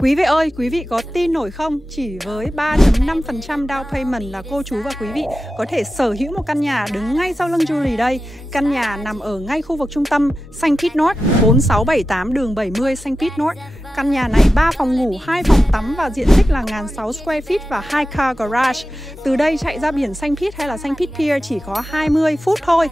Quý vị ơi, quý vị có tin nổi không? Chỉ với 3.5% down payment là cô chú và quý vị có thể sở hữu một căn nhà đứng ngay sau lưng Jewelry đây. Căn nhà nằm ở ngay khu vực trung tâm Saint Pete North, 4678 đường 70 Saint Pete North. Căn nhà này 3 phòng ngủ, 2 phòng tắm và diện tích là 1.600 square feet và 2 car garage. Từ đây chạy ra biển Xanh Pit hay là Xanh Pit Pier chỉ có 20 phút thôi.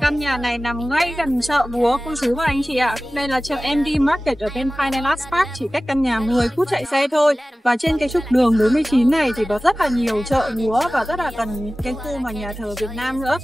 Căn nhà này nằm ngay gần chợ búa cô chú và anh chị ạ. Đây là chợ MD Market ở bên Pinellas Park, chỉ cách căn nhà 10 phút chạy xe thôi. Và trên cái trục đường 49 này thì có rất là nhiều chợ búa và rất là gần cái khu mà nhà thờ Việt Nam nữa.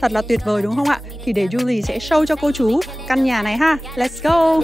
Thật là tuyệt vời đúng không ạ? Thì để Julie sẽ show cho cô chú căn nhà này ha. Let's go!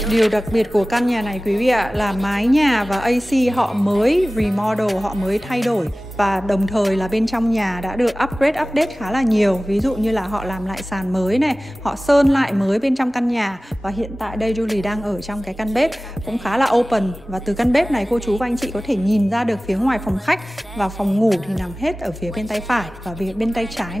Điều đặc biệt của căn nhà này quý vị ạ là mái nhà và AC họ mới remodel, họ mới thay đổi và đồng thời là bên trong nhà đã được upgrade update khá là nhiều. Ví dụ như là họ làm lại sàn mới này họ sơn lại mới bên trong căn nhà. Và hiện tại đây Julie đang ở trong cái căn bếp cũng khá là open. Và từ căn bếp này cô chú và anh chị có thể nhìn ra được phía ngoài phòng khách và phòng ngủ thì nằm hết ở phía bên tay phải. Và phía bên tay trái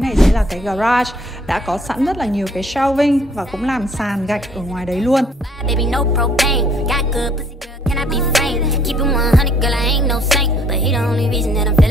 này sẽ là cái garage. Đã có sẵn rất là nhiều cái shelving và cũng làm sàn gạch ở ngoài đấy luôn. Can I be frank? Keep it 100, girl, I ain't no saint. But he the only reason that I'm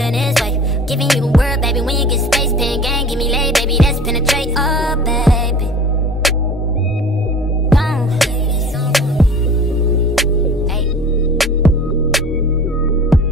Giving you the world, baby, when you get space Pen gang, give me lay, baby, that's penetrate. Oh, baby.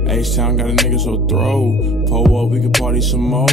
H-Town got a nigga so throw. Pull up, we can party some more.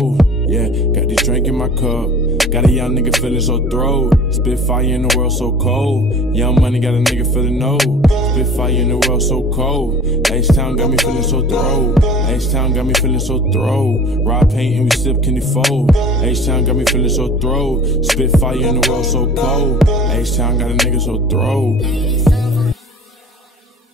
Yeah, got this drink in my cup Got a young nigga feeling so throw. Spit fire in the world so cold. Young money got a nigga feeling no. Spit fire in the world so cold. H-Town got me feeling so throw. H-Town got me feeling so throw. Rod paint and we sip candy fold. H-Town got me feeling so throw. Spit fire in the world so cold. H-Town got a nigga so throw.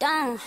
Down.